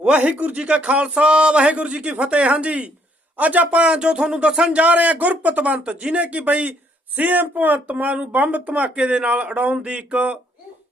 ਵਾਹਿਗੁਰੂ ਜੀ ਕਾ ਖਾਲਸਾ, ਵਾਹਿਗੁਰੂ ਜੀ ਕੀ ਫਤਿਹ। ਹਾਂਜੀ, ਅੱਜ ਆਪਾਂ ਜੋ ਤੁਹਾਨੂੰ ਦੱਸਣ ਜਾ ਰਹੇ ਹਾਂ ਗੁਰਪਤਵੰਤ ਜਿਨੇ ਕਿ ਬਈ ਸੀਐਮ ਭਗਵੰਤ ਮਾਨ ਨੂੰ ਬੰਬ ਧਮਾਕੇ ਦੇ ਨਾਲ ਉਡਾਉਣ ਦੀ ਇੱਕ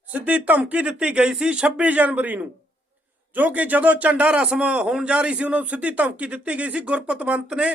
ਸਿੱਧੀ ਧਮਕੀ ਦਿੱਤੀ ਗਈ ਸੀ 26 ਜਨਵਰੀ ਨੂੰ, ਜੋ ਕਿ ਜਦੋਂ ਝੰਡਾ ਰਸਮ ਹੋਣ ਜਾ ਰਹੀ ਸੀ, ਉਹਨਾਂ ਨੂੰ ਸਿੱਧੀ ਧਮਕੀ ਦਿੱਤੀ ਗਈ ਸੀ। ਗੁਰਪਤਵੰਤ ਨੇ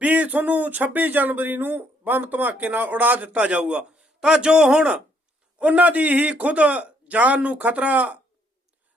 ਵੀ ਤੁਹਾਨੂੰ 26 ਜਨਵਰੀ ਨੂੰ ਬੰਬ ਧਮਾਕੇ ਨਾਲ ਉਡਾ ਦਿੱਤਾ ਜਾਊਗਾ। ਤਾਂ ਜੋ ਹੁਣ ਉਹਨਾਂ ਦੀ ਹੀ ਖੁਦ ਜਾਨ ਨੂੰ ਖਤਰਾ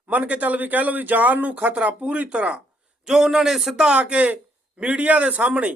ਮੰਨ ਕੇ ਚੱਲ ਵੀ ਕਹਿ ਲਓ ਵੀ ਜਾਨ ਨੂੰ ਖਤਰਾ ਪੂਰੀ ਤਰ੍ਹਾਂ, ਜੋ ਉਹਨਾਂ ਨੇ ਸਿੱਧਾ ਆ ਕੇ ਮੀਡੀਆ ਦੇ ਸਾਹਮਣੇ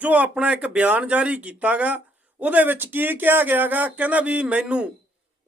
ਜੋ ਆਪਣਾ ਇੱਕ ਬਿਆਨ ਜਾਰੀ ਕੀਤਾਗਾ, ਉਹਦੇ ਵਿੱਚ ਕੀ ਕਿਹਾ ਗਿਆਗਾ? ਕਹਿੰਦਾ ਵੀ ਮੈਨੂੰ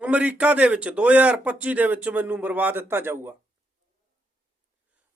ਅਮਰੀਕਾ ਦੇ ਵਿੱਚ 2025 ਦੇ ਵਿੱਚ ਮੈਨੂੰ ਮਰਵਾ ਦਿੱਤਾ ਜਾਊਗਾ।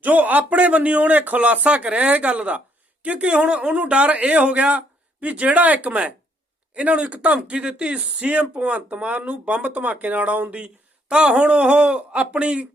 ਜੋ ਆਪਣੇ ਬੰਨਿਓ ਉਹਨੇ ਖੁਲਾਸਾ ਕਰਿਆ ਇਹ ਗੱਲ ਦਾ, ਕਿਉਂਕਿ ਹੁਣ ਉਹਨੂੰ ਡਰ ਇਹ ਹੋ ਗਿਆ ਵੀ ਜਿਹੜਾ ਇੱਕ ਮੈਂ ਇਹਨਾਂ ਨੂੰ ਇੱਕ ਧਮਕੀ ਦਿੱਤੀ ਸੀਐਮ ਭਗਵੰਤ ਮਾਨ ਨੂੰ ਬੰਬ ਧਮਾਕੇ ਨਾਲ ਆਉਣ ਦੀ, ਤਾਂ ਹੁਣ ਉਹ ਆਪਣੀ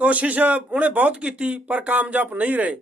ਕੋਸ਼ਿਸ਼ ਉਹਨੇ ਬਹੁਤ ਕੀਤੀ, ਪਰ ਕਾਮਯਾਬ ਨਹੀਂ ਰਹੇ।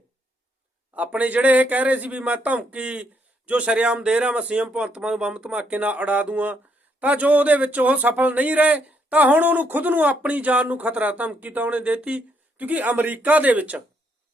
ਆਪਣੇ ਜਿਹੜੇ ਇਹ ਕਹਿ ਰਹੇ ਸੀ ਵੀ ਮੈਂ ਧਮਕੀ, ਜੋ ਸ਼ਰਿਆਮ ਦੇ ਰਿਹਾ, ਮੈਂ ਸੀਐਮ ਭਗਵੰਤ ਮਾਨ ਨੂੰ ਬੰਬ ਧਮਾਕੇ ਨਾਲ ਅੜਾ ਦੂੰਗਾ, ਤਾਂ ਜੋ ਉਹਦੇ ਵਿੱਚ ਉਹ ਸਫਲ ਨਹੀਂ ਰਹੇ, ਤਾਂ ਹੁਣ ਉਹਨੂੰ ਖੁਦ ਨੂੰ ਆਪਣੀ ਜਾਨ ਨੂੰ ਖਤਰਾ, ਧਮਕੀ ਤਾਂ ਉਹਨੇ ਦਿੱਤੀ, ਕਿਉਂਕਿ ਅਮਰੀਕਾ ਦੇ ਵਿੱਚ,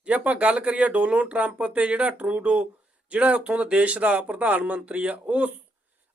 ਜੇ ਆਪਾਂ ਗੱਲ ਕਰੀਏ ਡੋਨਲਡ ਟਰੰਪ ਤੇ ਜਿਹੜਾ ਟਰੂਡੋ, ਜਿਹੜਾ ਉੱਥੋਂ ਦਾ ਦੇਸ਼ ਦਾ ਪ੍ਰਧਾਨ ਮੰਤਰੀ ਆ, ਉਹ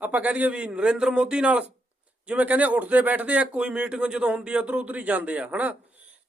ਆਪਾਂ ਕਹਿ ਦਈਏ ਵੀ ਨਰਿੰਦਰ ਮੋਦੀ ਨਾਲ ਜਿਵੇਂ ਕਹਿੰਦੇ ਉੱਠਦੇ ਬੈਠਦੇ ਆ, ਕੋਈ ਮੀਟਿੰਗ ਜਦੋਂ ਹੁੰਦੀ ਆ, ਉਧਰ ਉਧਰ ਹੀ ਜਾਂਦੇ ਆ, ਹਨਾ?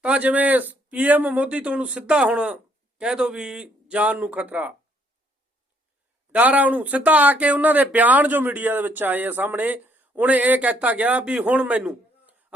ਤਾਂ ਜਿਵੇਂ ਪੀਐਮ ਮੋਦੀ ਤੋਂ ਉਹਨੂੰ ਸਿੱਧਾ ਹੁਣ ਕਹਿ ਦੋ ਵੀ ਜਾਨ ਨੂੰ ਖਤਰਾ। ਡਰ ਉਹਨੂੰ ਸਿੱਧਾ ਆ ਕੇ ਉਹਨਾਂ ਦੇ ਬਿਆਨ ਜੋ ਮੀਡੀਆ ਦੇ ਵਿੱਚ ਆਏ ਆ ਸਾਹਮਣੇ, ਉਹਨੇ ਇਹ ਕਹਿਤਾ ਗਿਆ ਵੀ ਹੁਣ ਮੈਨੂੰ,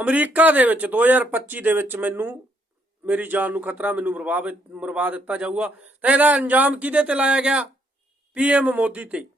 ਅਮਰੀਕਾ ਦੇ ਵਿੱਚ 2025 ਦੇ ਵਿੱਚ ਮੈਨੂੰ ਮੇਰੀ ਜਾਨ ਨੂੰ ਖਤਰਾ, ਮੈਨੂੰ ਮਰਵਾ ਮਰਵਾ ਦਿੱਤਾ ਜਾਊਗਾ। ਤਾਂ ਇਹਦਾ ਅੰਜਾਮ ਕਿਹਦੇ ਤੇ ਲਾਇਆ ਗਿਆ? ਪੀਐਮ ਮੋਦੀ ਤੇ।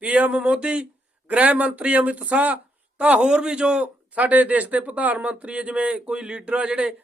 ਪੀਐਮ ਮੋਦੀ, ਗ੍ਰਹਿ ਮੰਤਰੀ ਅਮਿਤ ਸ਼ਾਹ, ਤਾਂ ਹੋਰ ਵੀ ਜੋ ਸਾਡੇ ਦੇਸ਼ ਦੇ ਪ੍ਰਧਾਨ ਮੰਤਰੀ ਜਿਵੇਂ ਕੋਈ ਲੀਡਰ ਆ ਜਿਹੜੇ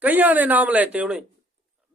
ਕਈਆਂ ਦੇ ਨਾਮ ਲੈਤੇ ਉਹਨੇ।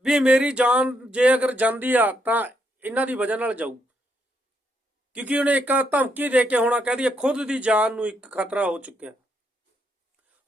ਵੀ ਮੇਰੀ ਜਾਨ ਜੇ ਅਗਰ ਜਾਂਦੀ ਆ, ਤਾਂ ਇਹਨਾਂ ਦੀ ਵਜ੍ਹਾ ਨਾਲ ਜਾਊ। ਕਿਉਂਕਿ ਉਹਨੇ ਇੱਕ ਧਮਕੀ ਦੇ ਕੇ ਹੋਣਾ ਕਹਦੀ ਖੁਦ ਦੀ ਜਾਨ ਨੂੰ ਇੱਕ ਖਤਰਾ ਹੋ ਚੁੱਕਿਆ।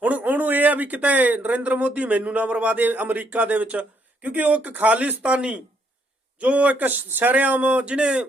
ਹੁਣ ਉਹਨੂੰ ਇਹ ਆ ਵੀ ਕਿਤੇ ਨਰਿੰਦਰ ਮੋਦੀ ਮੈਨੂੰ ਨਾ ਮਰਵਾ ਦੇ ਅਮਰੀਕਾ ਦੇ ਵਿੱਚ, ਕਿਉਂਕਿ ਉਹ ਇੱਕ ਖਾਲਿਸਤਾਨੀ, ਜੋ ਇੱਕ ਸ਼ਰਿਆਮ ਜਿਹਨੇ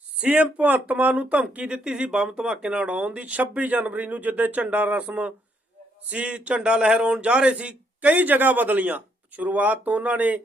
ਸੀਐਮ ਭਗਵੰਤ ਮਾਨ ਨੂੰ ਧਮਕੀ ਦਿੱਤੀ ਸੀ ਬੰਬ ਧਮਾਕੇ ਨਾਲ ਉਡਾਉਣ ਦੀ 26 ਜਨਵਰੀ ਨੂੰ ਜਿੱਦੇ ਝੰਡਾ ਰਸਮ ਸੀ, ਝੰਡਾ ਲਹਿਰਾਉਣ ਜਾ ਰਹੇ ਸੀ ਕਈ ਜਗ੍ਹਾ ਬਦਲੀਆਂ। ਸ਼ੁਰੂਆਤ ਤੋਂ ਉਹਨਾਂ ਨੇ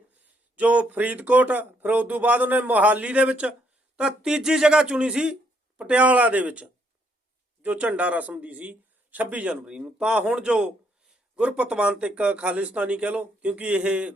ਜੋ ਫਰੀਦਕੋਟ, ਫਿਰ ਉਸ ਤੋਂ ਬਾਅਦ ਉਹਨੇ ਮੋਹਾਲੀ ਦੇ ਵਿੱਚ ਤਾਂ ਤੀਜੀ ਜਗ੍ਹਾ ਚੁਣੀ ਸੀ ਪਟਿਆਲਾ ਦੇ ਵਿੱਚ, ਜੋ ਝੰਡਾ ਰਸਮ ਦੀ ਸੀ 26 ਜਨਵਰੀ ਨੂੰ। ਤਾਂ ਹੁਣ ਜੋ ਗੁਰਪਤਵੰਤ ਇੱਕ ਖਾਲਿਸਤਾਨੀ ਕਹਿ ਲੋ ਕਿਉਂਕਿ ਇਹ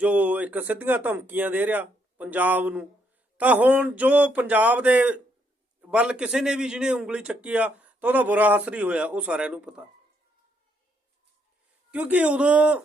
ਜੋ ਇੱਕ ਸਿੱਧੀਆਂ ਧਮਕੀਆਂ ਦੇ ਰਿਹਾ ਪੰਜਾਬ ਨੂੰ, ਤਾਂ ਹੁਣ ਜੋ ਪੰਜਾਬ ਦੇ ਵੱਲ ਕਿਸੇ ਨੇ ਵੀ ਜਿਹਨੇ ਉਂਗਲੀ ਚੱਕੀ ਆ, ਤਾਂ ਉਹਦਾ ਬੁਰਾ ਅਸਰ ਹੀ ਹੋਇਆ, ਉਹ ਸਾਰਿਆਂ ਨੂੰ ਪਤਾ। ਕਿਉਂਕਿ ਉਦੋਂ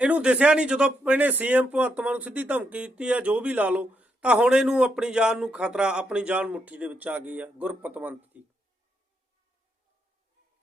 ਇਹਨੂੰ ਦਿਸਿਆ ਨਹੀਂ, ਜਦੋਂ ਇਹਨੇ ਸੀਐਮ ਭਗਵੰਤ ਮਾਨ ਨੂੰ ਸਿੱਧੀ ਧਮਕੀ ਦਿੱਤੀ ਆ, ਜੋ ਵੀ ਲਾ ਲਓ, ਤਾਂ ਹੁਣ ਇਹਨੂੰ ਆਪਣੀ ਜਾਨ ਨੂੰ ਖਤਰਾ, ਆਪਣੀ ਜਾਨ ਮੁੱਠੀ ਦੇ ਵਿੱਚ ਆ ਗਈ ਆ ਗੁਰਪਤਵੰਤ ਦੀ।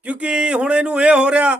ਕਿਉਂਕਿ ਹੁਣ ਇਹਨੂੰ ਇਹ ਹੋ ਰਿਹਾ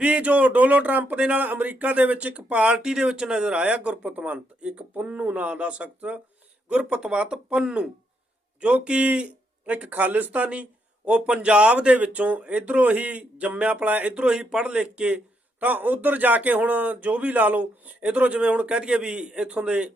ਵੀ ਜੋ ਡੋਨਲਡ ਟਰੰਪ ਦੇ ਨਾਲ ਅਮਰੀਕਾ ਦੇ ਵਿੱਚ ਇੱਕ ਪਾਰਟੀ ਦੇ ਵਿੱਚ ਨਜ਼ਰ ਆਇਆ ਗੁਰਪਤਵੰਤ ਇੱਕ ਪੰਨੂ ਨਾਂ ਦਾ ਸਖ਼ਤ ਗੁਰਪਤਵੰਤ ਪੰਨੂ, ਜੋ ਕਿ ਇੱਕ ਖਾਲਿਸਤਾਨੀ ਉਹ ਪੰਜਾਬ ਦੇ ਵਿੱਚੋਂ ਇਧਰੋਂ ਹੀ ਜੰਮਿਆ ਪਲਿਆ ਇਧਰੋਂ ਹੀ ਪੜ੍ਹ ਲਿਖ ਕੇ, ਤਾਂ ਉਧਰ ਜਾ ਕੇ ਹੁਣ ਜੋ ਵੀ ਲਾ ਲਓ, ਇਧਰੋਂ ਜਿਵੇਂ ਹੁਣ ਕਹਿ ਦਈਏ ਵੀ ਇਥੋਂ ਦੇ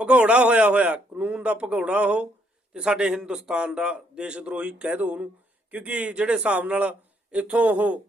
ਭਗੌੜਾ ਹੋਇਆ ਹੋਇਆ, ਕਾਨੂੰਨ ਦਾ ਭਗੌੜਾ ਉਹ, ਤੇ ਸਾਡੇ ਹਿੰਦੁਸਤਾਨ ਦਾ ਦੇਸ਼ ਦਰੋਹੀ ਕਹਿ ਦੋ ਉਹਨੂੰ, ਕਿਉਂਕਿ ਜਿਹੜੇ ਹਿਸਾਬ ਨਾਲ ਇੱਥੋਂ ਉਹ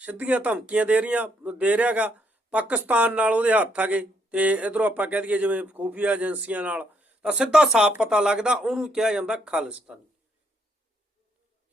ਸਿੱਧੀਆਂ ਧਮਕੀਆਂ ਦੇ ਰਹੀਆਂ, ਦੇ ਰਿਹਾਗਾ, ਪਾਕਿਸਤਾਨ ਨਾਲ ਉਹਦੇ ਹੱਥ ਆ ਗਏ, ਤੇ ਇਧਰੋਂ ਆਪਾਂ ਕਹਿ ਦਈਏ ਜਿਵੇਂ ਖੂਫੀਆ ਏਜੰਸੀਆਂ ਨਾਲ, ਤਾਂ ਸਿੱਧਾ ਸਾਫ਼ ਪਤਾ ਲੱਗਦਾ, ਉਹਨੂੰ ਕਿਹਾ ਜਾਂਦਾ ਖਾਲਿਸਤਾਨੀ।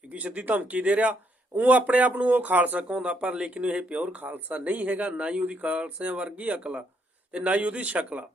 ਕਿਉਂਕਿ ਸਿੱਧੀ ਧਮਕੀ ਦੇ ਰਿਹਾ। ਉਹ ਆਪਣੇ ਆਪ ਨੂੰ ਉਹ ਖਾਲਸਾ ਕਹਾਉਂਦਾ, ਪਰ ਲੇਕਿਨ ਇਹ ਪਿਓਰ ਖਾਲਸਾ ਨਹੀਂ ਹੈਗਾ, ਨਾ ਹੀ ਉਹਦੀ ਖਾਲਸਿਆਂ ਵਰਗੀ ਅਕਲਾ ਤੇ ਨਾ ਹੀ ਉਹਦੀ ਸ਼ਕਲਾ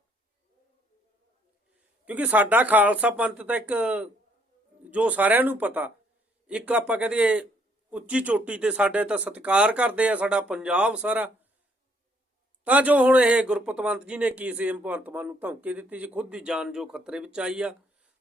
ਕਿਉਂਕਿ ਸਾਡਾ ਖਾਲਸਾ ਪੰਥ ਤਾਂ ਇੱਕ, ਜੋ ਸਾਰਿਆਂ ਨੂੰ ਪਤਾ, ਇੱਕ ਆਪਾਂ ਕਹਦੇ ਉੱਚੀ ਚੋਟੀ ਤੇ ਸਾਡੇ ਤਾਂ ਸਤਿਕਾਰ ਕਰਦੇ ਆ, ਸਾਡਾ ਪੰਜਾਬ ਸਾਰਾ। ਤਾਂ ਜੋ ਹੁਣ ਇਹ ਗੁਰਪਤਵੰਤ ਜੀ ਨੇ ਕੀ ਸੀ, ਭਗਵੰਤ ਮਾਨ ਨੂੰ ਧਮਕੀ ਦਿੱਤੀ ਜੀ ਖੁਦ ਦੀ ਜਾਨ ਜੋ ਖਤਰੇ ਵਿੱਚ ਆਈ ਆ।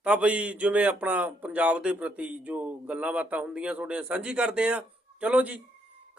ਤਾਂ ਬਈ ਜਿਵੇਂ ਆਪਣਾ ਪੰਜਾਬ ਦੇ ਪ੍ਰਤੀ ਜੋ ਗੱਲਾਂ ਬਾਤਾਂ ਹੁੰਦੀਆਂ ਤੁਹਾਡੇ ਸਾਂਝੀ ਕਰਦੇ ਆ ਚਲੋ ਜੀ,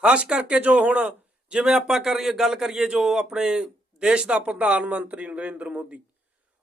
ਖਾਸ ਕਰਕੇ ਜੋ ਹੁਣ ਜਿਵੇਂ ਆਪਾਂ ਕਰੀਏ, ਗੱਲ ਕਰੀਏ ਜੋ ਆਪਣੇ ਦੇਸ਼ ਦਾ ਪ੍ਰਧਾਨ ਮੰਤਰੀ ਨਰਿੰਦਰ ਮੋਦੀ,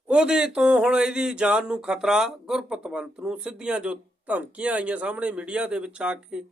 ਉਹਦੇ ਤੋਂ ਹੁਣ ਇਹਦੀ ਜਾਨ ਨੂੰ ਖਤਰਾ ਗੁਰਪਤਵੰਤ ਨੂੰ ਸਿੱਧੀਆਂ ਜੋ ਧਮਕੀਆਂ ਆਈਆਂ ਸਾਹਮਣੇ ਮੀਡੀਆ ਦੇ ਵਿੱਚ ਆ ਕੇ,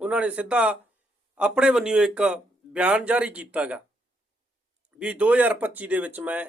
ਉਹਨਾਂ ਨੇ ਸਿੱਧਾ ਆਪਣੇ ਵੱਲੋਂ ਇੱਕ ਬਿਆਨ ਜਾਰੀ ਕੀਤਾਗਾ ਵੀ 2025 ਦੇ ਵਿੱਚ ਮੈਂ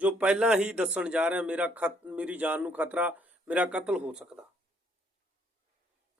ਜੋ ਪਹਿਲਾਂ ਹੀ ਦੱਸਣ ਜਾ ਰਿਹਾ, ਮੇਰਾ ਖਤ, ਮੇਰੀ ਜਾਨ ਨੂੰ ਖਤਰਾ, ਮੇਰਾ ਕਤਲ ਹੋ ਸਕਦਾ।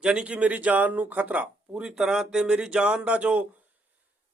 ਯਾਨੀ ਕਿ ਮੇਰੀ ਜਾਨ ਨੂੰ ਖਤਰਾ, ਪੂਰੀ ਤਰ੍ਹਾਂ ਤੇ ਮੇਰੀ ਜਾਨ ਦਾ ਜੋ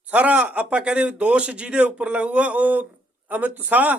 ਸਾਰਾ ਆਪਾਂ ਕਹਿੰਦੇ ਦੋਸ਼ ਜਿਹਦੇ ਉੱਪਰ ਲੱਗੂਗਾ, ਉਹ ਅਮਿਤ ਸ਼ਾਹ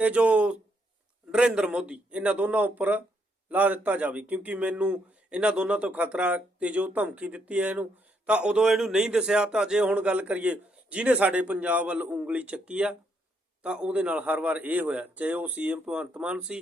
ਤੇ ਜੋ ਨਰਿੰਦਰ ਮੋਦੀ, ਇਹਨਾਂ ਦੋਨਾਂ ਉੱਪਰ ਲਾ ਦਿੱਤਾ ਜਾਵੇ। ਕਿਉਂਕਿ ਮੈਨੂੰ ਇਹਨਾਂ ਦੋਨਾਂ ਤੋਂ ਖਤਰਾ ਤੇ ਜੋ ਧਮਕੀ ਦਿੱਤੀ ਹੈ ਇਹਨੂੰ, ਤਾਂ ਉਦੋਂ ਇਹਨੂੰ ਨਹੀਂ ਦੱਸਿਆ, ਤਾਂ ਜੇ ਹੁਣ ਗੱਲ ਕਰੀਏ, ਜਿਹਨੇ ਸਾਡੇ ਪੰਜਾਬ ਵੱਲ ਉਂਗਲੀ ਚੱਕੀ ਆ ਤਾਂ ਉਹਦੇ ਨਾਲ ਹਰ ਵਾਰ ਇਹ ਹੋਇਆ, ਚਾਹੇ ਉਹ ਸੀਐਮ ਭਗਵੰਤ ਮਾਨ ਸੀ,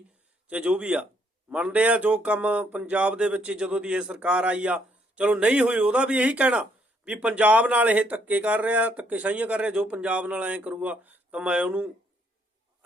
ਚਾਹੇ ਜੋ ਵੀ ਆ। ਮੰਨਦੇ ਆ ਜੋ ਕੰਮ ਪੰਜਾਬ ਦੇ ਵਿੱਚ ਜਦੋਂ ਦੀ ਇਹ ਸਰਕਾਰ ਆਈ ਆ, ਚਲੋ ਨਹੀਂ ਹੋਈ ਉਹਦਾ ਵੀ ਇਹੀ ਕਹਿਣਾ ਵੀ ਪੰਜਾਬ ਨਾਲ ਇਹ ਧੱਕੇ ਕਰ ਰਿਹਾ, ਧੱਕੇਸ਼ਾਹੀਆਂ ਕਰ ਰਿਹਾ, ਜੋ ਪੰਜਾਬ ਨਾਲ ਐ ਕਰੂਗਾ, ਤਾਂ ਮੈਂ ਉਹਨੂੰ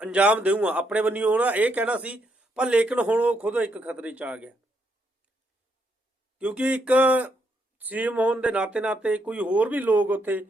ਅੰਜਾਮ ਦੇਵਾਂਗਾ ਆਪਣੇ ਬੰਨਿਓ ਉਹਦਾ ਇਹ ਕਹਿਣਾ ਸੀ, ਪਰ ਲੇਕਿਨ ਹੁਣ ਉਹ ਖੁਦ ਇੱਕ ਖਤਰੇ 'ਚ ਆ ਗਿਆ। ਕਿਉਂਕਿ ਇੱਕ ਸੀਐਮ ਹੋਣ ਦੇ ਨਾਤੇ ਨਾਤੇ ਕੋਈ ਹੋਰ ਵੀ ਲੋਕ ਉੱਥੇ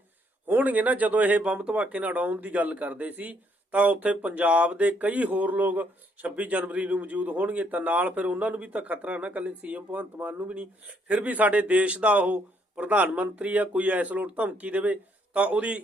ਹੋਣਗੇ ਨਾ, ਜਦੋਂ ਇਹ ਬੰਬ ਧਮਾਕੇ ਨਾਲ ਉਡਾਉਣ ਦੀ ਗੱਲ ਕਰਦੇ ਸੀ ਤਾਂ ਉੱਥੇ ਪੰਜਾਬ ਦੇ ਕਈ ਹੋਰ ਲੋਕ 26 ਜਨਵਰੀ ਨੂੰ ਮੌਜੂਦ ਹੋਣਗੇ। ਤਾਂ ਨਾਲ ਫਿਰ ਉਹਨਾਂ ਨੂੰ ਵੀ ਤਾਂ ਖਤਰਾ ਨਾ ਕੱਲੇ ਸੀਐਮ ਭਗਵੰਤ ਮਾਨ ਨੂੰ ਵੀ ਨਹੀਂ, ਫਿਰ ਵੀ ਸਾਡੇ ਦੇਸ਼ ਦਾ ਉਹ ਪ੍ਰਧਾਨ ਮੰਤਰੀ ਆ, ਕੋਈ ਐਸ ਲੋਟ ਧਮਕੀ ਦੇਵੇ ਤਾਂ ਉਹਦੀ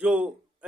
ਜੋ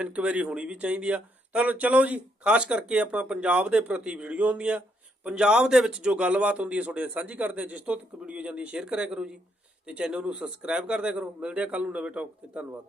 ਇਨਕੁਆਇਰੀ ਹੋਣੀ ਵੀ ਚਾਹੀਦੀ ਆ। ਤਾਂ ਚਲੋ ਜੀ, ਖਾਸ ਕਰਕੇ ਆਪਣਾ ਪੰਜਾਬ ਦੇ ਪ੍ਰਤੀ ਵੀਡੀਓ ਹੁੰਦੀਆਂ। ਪੰਜਾਬ ਦੇ ਵਿੱਚ ਜੋ ਗੱਲਬਾਤ ਹੁੰਦੀ ਹੈ ਤੁਹਾਡੇ ਨਾਲ ਸਾਂਝੀ ਕਰਦੇ ਜਿਸ ਤੋਂ ਤੱਕ ਵੀਡੀਓ ਜਾਂਦੀ ਸ਼ੇਅਰ ਕਰਿਆ ਕਰੋ ਜੀ ਤੇ ਚੈਨਲ ਨੂੰ ਸਬਸਕ੍ਰਾਈਬ ਕਰਦਿਆ ਕਰੋ। ਮਿਲਦੇ ਆ ਕੱਲ ਨੂੰ ਨਵੇਂ ਟੌਪ ਤੇ। ਧੰਨਵਾਦ।